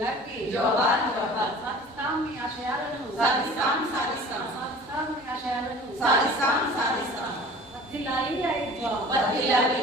వీరవనిత అయ్యమ్మ గారికి జోహార్, జోహార్. సాధిస్తాం మీ ఆశయాలను సాధిస్తాం, సాధిస్తాం. సాధిస్తాం మీ ఆశయాలను సాధిస్తాం సాధిస్తాం వర్ధిల్లాలి ఐద్వా. వర్ధిల్లాలి.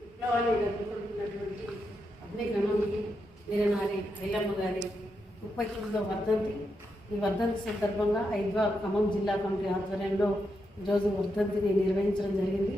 విప్లవాన్ని జరుపుకుంటున్నటువంటి అగ్నిగణంకి వీరనారి ఐలమ్మ గారి ముప్పై తొమ్మిదవ వర్ధంతి ఈ వర్ధంతి సందర్భంగా ఐద్వా ఖమ్మం జిల్లా కమిటీ ఆధ్వర్యంలో ఈరోజు వర్ధంతిని నిర్వహించడం జరిగింది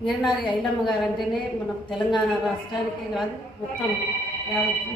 వీరనారి ఐలమ్మ గారు అంటేనే మన తెలంగాణ రాష్ట్రానికే కాదు మొత్తం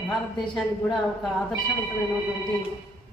భారతదేశానికి కూడా ఒక ఆదర్శవంతమైనటువంటి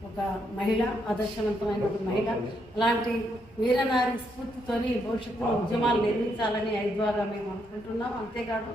ఒక మహిళ ఆదర్శవంతమైన ఒక మహిళ. అలాంటి వీరనారి స్ఫూర్తితోని భవిష్యత్తులో ఉద్యమాలు నిర్మించాలని ఐద్వాగా మేము అనుకుంటున్నాం. అంతేకాదు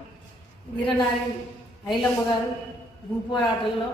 వీరనారి ఐలమ్మ గారు భూపోరాటంలో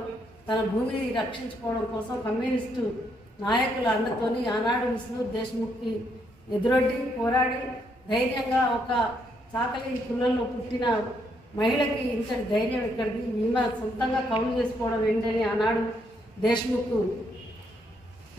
తన భూమిని రక్షించుకోవడం కోసం కమ్యూనిస్టు నాయకుల అండతోని ఆనాడు విష్ణు దేశ్ముఖ్కి ఎదురొడ్డి పోరాడి ధైర్యంగా ఒక చాకలి కులంలో పుట్టిన మహిళకి ఇంతటి ధైర్యం ఇక్కడికి. మేము సొంతంగా కౌలు చేసుకోవడం ఏంటని ఆనాడు దేశ్ముఖ్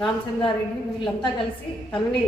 రామచంద్రారెడ్డి వీళ్ళంతా కలిసి తనని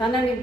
తనని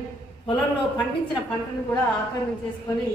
పొలంలో పండించిన పంటను కూడా ఆక్రమించేసుకొని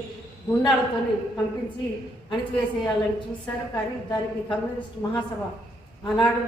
గుండాలతోని పంపించి అణిచివేసేయాలని చూశారు. కానీ దానికి కమ్యూనిస్ట్ మహాసభ ఆనాడు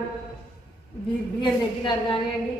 బి బిఎన్ రెడ్డి గారు కానివ్వండి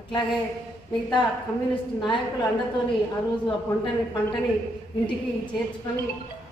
అట్లాగే మిగతా కమ్యూనిస్ట్ నాయకుల అండతోని ఆ రోజు ఆ పంటని పంటని ఇంటికి చేర్చుకొని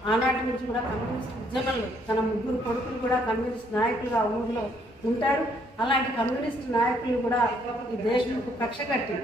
ఆనాటి నుంచి కూడా కమ్యూనిస్ట్ ఉద్యమంలో తన ముగ్గురు కొడుకులు కూడా కమ్యూనిస్ట్ నాయకులుగా ఆ ఊరిలో ఉంటారు. అలాంటి కమ్యూనిస్ట్ నాయకులు కూడా ఈ దేశంకు కక్ష కట్టి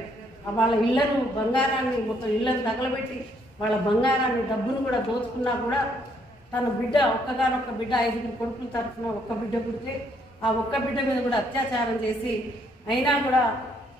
ఆ వాళ్ళ ఇళ్ళను బంగారాన్ని మొత్తం ఇళ్ళను తగలబెట్టి వాళ్ళ బంగారాన్ని డబ్బును కూడా దోచుకున్నా కూడా తన బిడ్డ ఒక్కగానొక్క బిడ్డ ఐదుగురు కొడుకుల తరఫున ఒక్క బిడ్డ పుడితే ఆ ఒక్క బిడ్డ మీద కూడా అత్యాచారం చేసి అయినా కూడా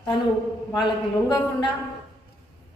తను వాళ్ళకి లొంగకుండా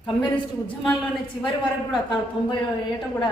కమ్యూనిస్ట్ ఉద్యమాల్లోనే చివరి వరకు కూడా తన తొంభై ఏట కూడా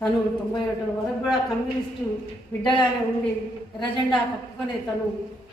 తను తొంభై ఏడు వరకు కూడా కమ్యూనిస్టు బిడ్డగానే ఉండి ఎర్రజెండా కప్పుకొని తను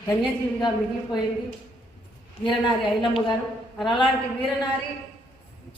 ధన్యజీవిగా మిగిలిపోయింది. వీరనారి ఐలమ్మ గారు. మరి అలాంటి వీరనారి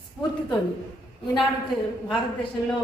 స్ఫూర్తితోని ఈనాడు భారతదేశంలో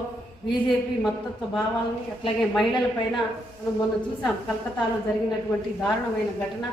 బీజేపీ మద్దతు భావాలని అట్లాగే మహిళల పైన మనం మొన్న చూసాం కలకత్తాలో జరిగినటువంటి దారుణమైన ఘటన.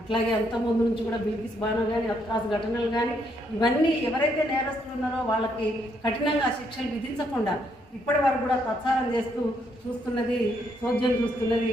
అట్లాగే అంతకుముందు నుంచి కూడా బిల్కిస్ బాను కానీ అత్రాస్ ఘటనలు కానీ ఇవన్నీ ఎవరైతే నేరస్తులు ఉన్నారో వాళ్ళకి కఠినంగా శిక్షలు విధించకుండా ఇప్పటి వరకు కూడా ప్రచారం చేస్తూ చూస్తున్నది సోద్యం చూస్తున్నది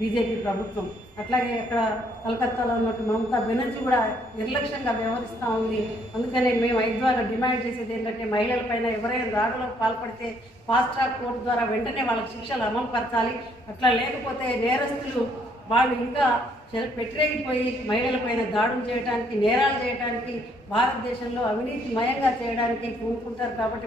బీజేపీ ప్రభుత్వం. అట్లాగే అక్కడ కలకత్తాలో ఉన్నట్టు మమతా బెనర్జీ కూడా నిర్లక్ష్యంగా వ్యవహరిస్తూ ఉంది. అందుకనే మేము ఐదు ద్వారా డిమాండ్ చేసేది ఏంటంటే మహిళలపైన ఎవరైనా దాడులకు పాల్పడితే ఫాస్ట్ ట్రాక్ కోర్టు ద్వారా వెంటనే వాళ్ళకి శిక్షలు అమలు పరచాలి. అట్లా లేకపోతే నేరస్తులు వాళ్ళు ఇంకా చె- మహిళల మహిళలపైన దాడులు చేయడానికి నేరాలు చేయడానికి భారతదేశంలో అవినీతి మయంగా చేయడానికి పూనుకుంటారు కాబట్టి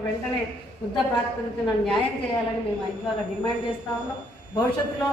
వెంటనే యుద్ధ ప్రాతిపదికన న్యాయం చేయాలని మేము ఐద్వాగా డిమాండ్ చేస్తా ఉన్నాం. భవిష్యత్తులో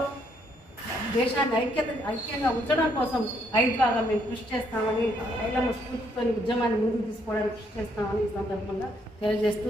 దేశాన్ని ఐక్యత ఐక్యంగా ఉంచడం కోసం ఐద్వాగా మేము కృషి చేస్తామని ఐలమ్మ స్ఫూర్తితో ఉద్యమాన్ని ముందుకు తీసుకోవడానికి కృషి చేస్తామని ఈ సందర్భంగా తెలియజేస్తూ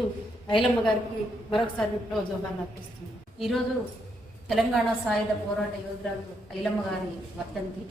ఐలమ్మ గారికి మరొకసారి విప్లవ జోహాన్ని అర్పిస్తున్నాం. ఈరోజు తెలంగాణ సాయుధ పోరాట యోధురాలు ఐలమ్మ గారి వర్ధంతి.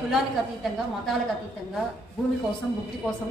కులానికి అతీతంగా మతాలకు అతీతంగా భూమి కోసం ముక్తి కోసం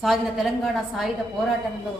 సాగిన తెలంగాణ సాయుధ పోరాటంలో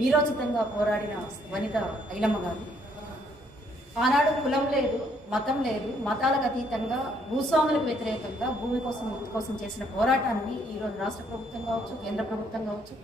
వీరోచితంగా పోరాడిన వనిత ఐలమ్మ గారు. ఆనాడు కులం లేదు మతం లేదు మతాలకు అతీతంగా భూస్వాములకు వ్యతిరేకంగా భూమి కోసం ముక్తి కోసం చేసిన పోరాటాన్ని ఈరోజు రాష్ట్ర ప్రభుత్వం కావచ్చు కేంద్ర ప్రభుత్వం కావచ్చు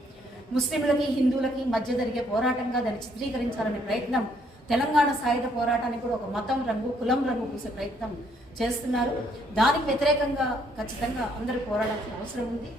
ముస్లింలకి హిందువులకి మధ్య జరిగే పోరాటంగా దాన్ని చిత్రీకరించాలనే ప్రయత్నం తెలంగాణ సాయుధ పోరాటానికి కూడా ఒక మతం రంగు కులం రంగు పూసే ప్రయత్నం చేస్తున్నారు. దానికి వ్యతిరేకంగా ఖచ్చితంగా అందరూ పోరాడాల్సిన అవసరం ఉంది.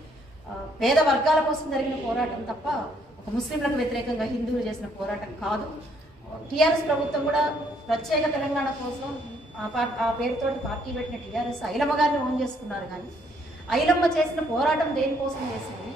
పేద వర్గాల కోసం జరిగిన పోరాటం తప్ప ఒక ముస్లింలకు వ్యతిరేకంగా హిందువులు చేసిన పోరాటం కాదు. టీఆర్ఎస్ ప్రభుత్వం కూడా ప్రత్యేక తెలంగాణ కోసం ఆ ఆ పేరుతో పార్టీ పెట్టిన టీఆర్ఎస్ ఐలమ్మ గారిని ఓన్ చేసుకున్నారు కానీ ఐలమ్మ చేసిన పోరాటం దేనికోసం చేసింది?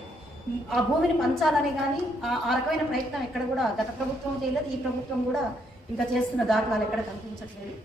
ఆ భూమిని పంచాలని కానీ ఆ- ఆ రకమైన ప్రయత్నం ఎక్కడ కూడా గత ప్రభుత్వం చేయలేదు. ఈ ప్రభుత్వం కూడా ఇంకా చేస్తున్న దాఖలాలు ఎక్కడ కనిపించట్లేదు.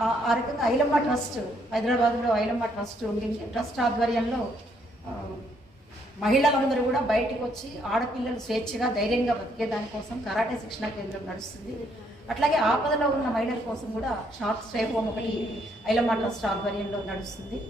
ఆ- ఆ రకంగా ఐలమ్మ ట్రస్ట్ హైదరాబాద్లో ఐలమ్మ ట్రస్ట్ ఉండింది. ట్రస్ట్ ఆధ్వర్యంలో మహిళలందరూ కూడా బయటకు వచ్చి ఆడపిల్లలు స్వేచ్ఛగా ధైర్యంగా బతికే దానికోసం కరాటే శిక్షణా కేంద్రం నడుస్తుంది. అట్లాగే ఆపదలో ఉన్న మహిళల కోసం కూడా షార్ట్ స్టే హోమ్ ఒకటి ఐలమ్మ ట్రస్ట్ ఆధ్వర్యంలో నడుస్తుంది.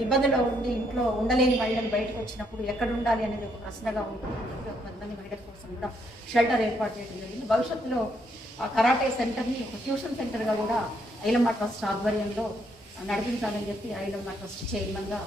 ఇబ్బందిలో ఉండి ఇంట్లో ఉండలేని మహిళలు బయటకు వచ్చినప్పుడు ఎక్కడ ఉండాలి అనేది ఒక ప్రశ్నగా ఉంటుంది. కొంతమంది ఒక కోసం కూడా షెల్టర్ ఏర్పాటు చేయడం జరిగింది. భవిష్యత్తులో ఆ కరాటే సెంటర్ని ఒక ట్యూషన్ సెంటర్గా కూడా ఐలమ్మ ట్రస్ట్ ఆధ్వర్యంలో నడిపించాలని చెప్పి ఐలమ్మ ట్రస్ట్ చైర్మన్గా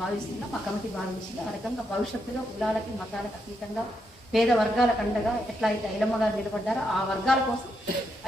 భావిస్తున్నాం. మా కమిటీ భావించింది. ఆ రకంగా భవిష్యత్తులో కులాలకి మతాలకు అతీతంగా పేద వర్గాలకు అండగా ఎట్లా అయితే ఐలమ్మ గారు నిలబడ్డారో ఆ వర్గాల కోసం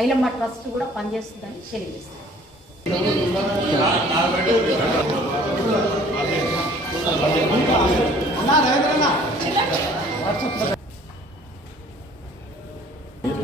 ఐలమ్మ ట్రస్ట్ కూడా పనిచేస్తుందని తెలియజేస్తుంది.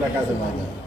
para Casa Mãe.